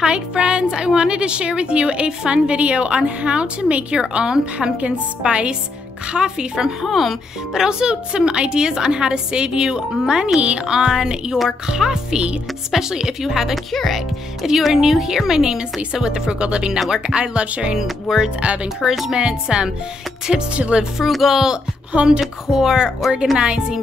Hi friends, I wanted to share with you a fun video on how to make your own pumpkin spice coffee from home, but also some ideas on how to save you money on your coffee, especially if you have a Keurig. If you are new here, my name is Lisa with the Frugal Living Network. I love sharing words of encouragement, some tips to live frugal, home decor, organizing,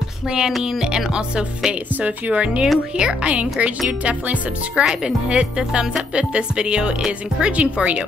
planning, and also faith. So if you are new here, I encourage you definitely subscribe and hit the thumbs up if this video is encouraging for you.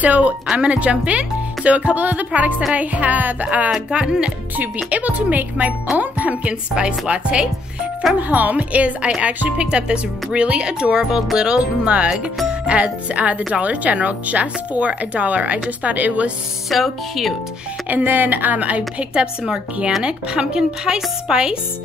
So I'm gonna jump in. So a couple of the products that I have uh, gotten to be able to make my own pumpkin spice latte from home is I actually picked up this really adorable little mug at uh, the Dollar General just for a dollar. I just thought it was so cute. And then um, I picked up some organic pumpkin pie spice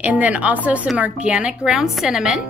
and then also some organic ground cinnamon.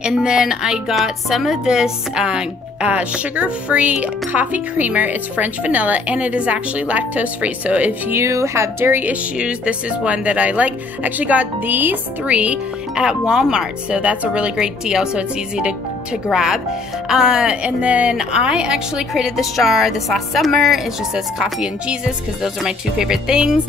And then I got some of this uh, uh, sugar-free coffee creamer. It's French vanilla and it is actually lactose-free. So if you have dairy issues, this is one that I like. I actually got these three at Walmart. So that's a really great deal. So it's easy to to grab. Uh, and then I actually created this jar this last summer. It just says coffee and Jesus because those are my two favorite things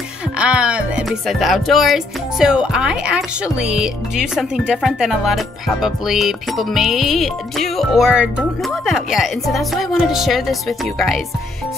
um, besides the outdoors. So I actually do something different than a lot of probably people may do or don't know about yet. And so that's why I wanted to share this with you guys.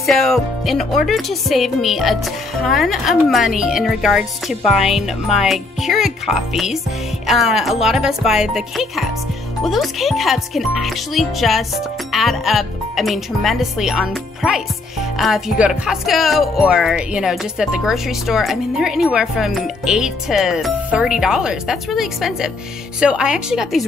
So in order to save me a ton of money in regards to buying my Keurig coffees, uh, a lot of us buy the K-Cups. Well, those K-Cups can actually just add up, I mean, tremendously on price. Uh, if you go to Costco or, you know, just at the grocery store, I mean, they're anywhere from 8 to $30. That's really expensive. So I actually got these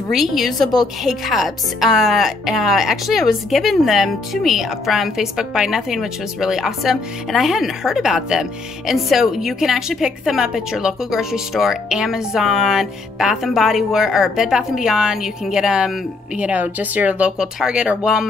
reusable K-Cups. Uh, uh, actually, I was given them to me from Facebook Buy Nothing, which was really awesome. And I hadn't heard about them. And so you can actually pick them up at your local grocery store, Amazon, Bath and Body Works, or Bed Bath and Beyond. You can get them, you know, just your local Target or Walmart.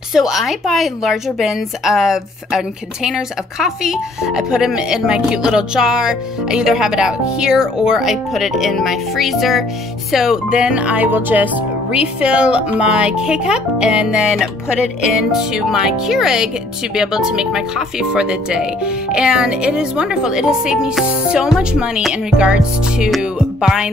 So I buy larger bins of and containers of coffee. I put them in my cute little jar. I either have it out here or I put it in my freezer. So then I will just refill my K-Cup and then put it into my Keurig to be able to make my coffee for the day. And it is wonderful. It has saved me so much money in regards to buying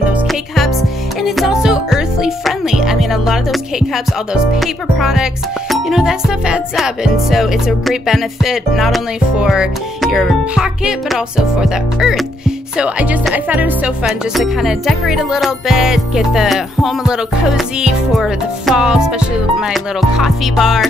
those K-Cups and it's also earthly friendly. I mean, a lot of those K-Cups, all those paper products, you know, that stuff adds up. And so it's a great benefit not only for your pocket, but also for the earth. So I just, I thought it was so fun just to kind of decorate a little bit, get the home a little cozy for the fall, especially my little coffee bar.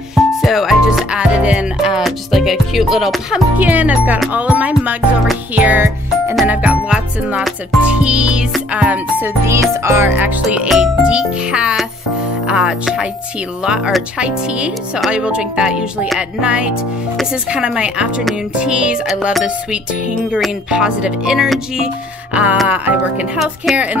So I just added in uh, just like a cute little pumpkin. I've got all of my mugs over here. And then I've got lots and lots of teas. Um, so these are actually a decaf uh, chai tea or chai tea. So I will drink that usually at night. This is kind of my afternoon teas. I love the sweet, tingling, positive energy. Uh, I work in healthcare and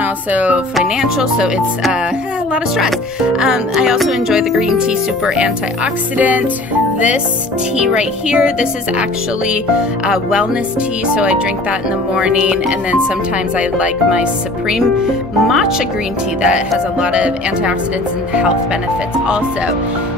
also financial, so it's uh, a lot of stress. Um, I also enjoy the green tea super antioxidant. This tea right here, this is actually a wellness tea, so I drink that in the morning. And then sometimes I like my Supreme matcha green tea that has a lot of antioxidants and health benefits also.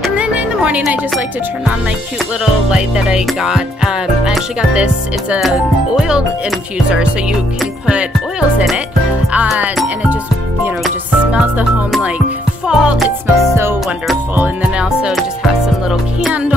And then in the morning, I just like to turn on my cute little light that I got. Um, I actually got this, it's a oil infuser, so you can put oils in it, uh, and it just, you know, just smells the home like fall. It smells so wonderful. And then I also just have some little candles.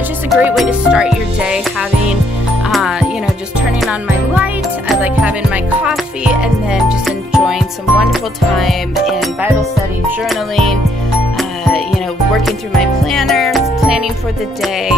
It's just a great way to start your day having, uh, you know, just turning on my light. I like having my coffee and then just enjoying some wonderful time in Bible study, journaling, uh, you know, working through my planner, planning for the day,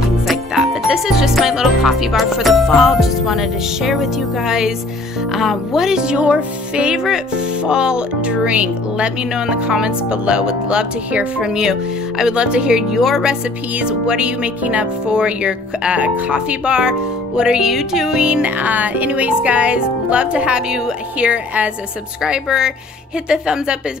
like that. But this is just my little coffee bar for the fall. Just wanted to share with you guys. Uh, what is your favorite fall drink? Let me know in the comments below. Would love to hear from you. I would love to hear your recipes. What are you making up for your uh, coffee bar? What are you doing? Uh, anyways, guys, love to have you here as a subscriber. Hit the thumbs up if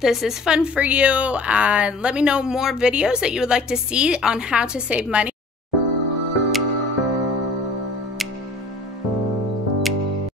this is fun for you. Uh, let me know more videos that you would like to see on how to save money.